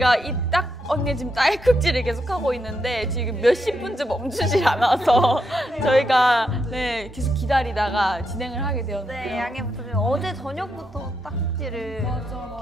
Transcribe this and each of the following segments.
제가 이 딱 언니 지금 딸꾹질을 계속하고 있는데 지금 몇십 분째 멈추질 않아서 저희가 네 계속 기다리다가 진행을 하게 되었는데 네, 양해 부탁드립니다. 어제 저녁부터 딱지를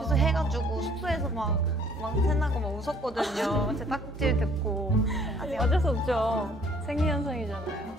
계속 해가지고 숙소에서 막 망태나고 막 웃었거든요. 제 딱질 듣고. 아직 어쩔 수 없죠. 생리현상이잖아요.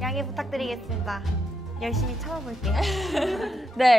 양해 부탁드리겠습니다. 열심히 참아볼게요. 네.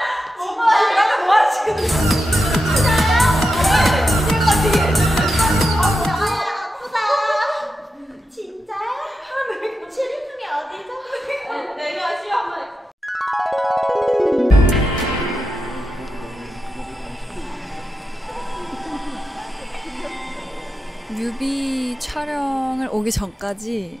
뮤비 촬영을 오기 전까지.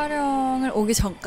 촬영을 오기 전까지